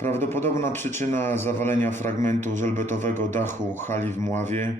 Prawdopodobna przyczyna zawalenia fragmentu żelbetowego dachu hali w Mławie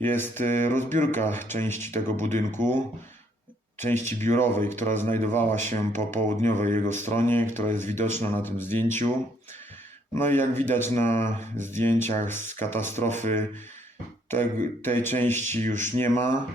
jest y, rozbiórka części tego budynku, części biurowej, która znajdowała się po południowej jego stronie, która jest widoczna na tym zdjęciu. No i jak widać na zdjęciach z katastrofy, te, tej części już nie ma.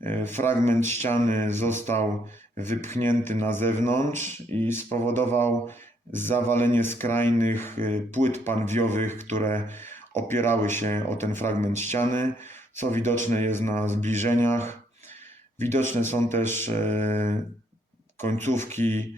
Y, Fragment ściany został wypchnięty na zewnątrz i spowodował zawalenie skrajnych y, płyt panwiowych, które opierały się o ten fragment ściany, co widoczne jest na zbliżeniach. Widoczne są też e, końcówki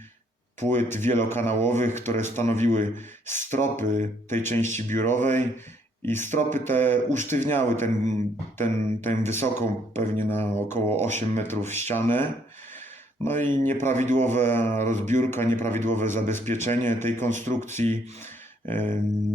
płyt wielokanałowych, które stanowiły stropy tej części biurowej i stropy te usztywniały ten, ten, tę wysoką, pewnie na około 8 metrów ścianę. No i nieprawidłowa rozbiórka, nieprawidłowe zabezpieczenie tej konstrukcji,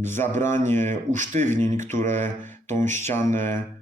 zabranie usztywnień, które tą ścianę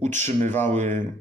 utrzymywały,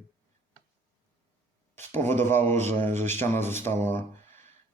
spowodowało, że, że ściana została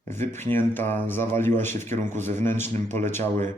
wypchnięta, zawaliła się w kierunku zewnętrznym, poleciały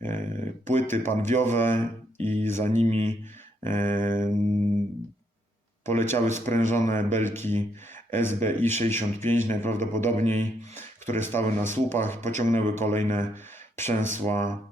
e, płyty panwiowe i za nimi poleciały sprężone belki SBI 65 najprawdopodobniej, które stały na słupach, pociągnęły kolejne przęsła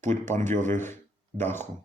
płyt panwiowych dachu.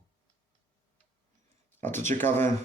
A co ciekawe,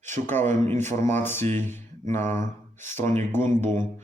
szukałem informacji na stronie Gunbu,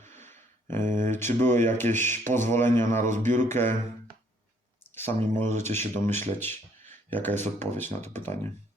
yy, czy były jakieś pozwolenia na rozbiórkę. Sami możecie się domyśleć, jaka jest odpowiedź na to pytanie.